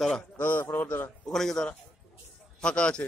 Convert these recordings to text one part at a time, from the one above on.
দাঁড়া দাদা ফটাফট দাঁড়া। ওখানে গিয়ে দাঁড়া। ফাঁকা আছে।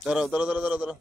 ধরো ধরো ধরো ধরো ধরো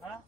Huh?